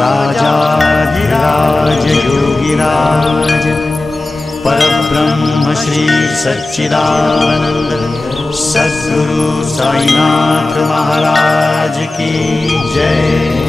राजाधिराज योगिराज परब्रह्म श्री सच्चिदानंद सद्गुरु साईनाथ महाराज की जय।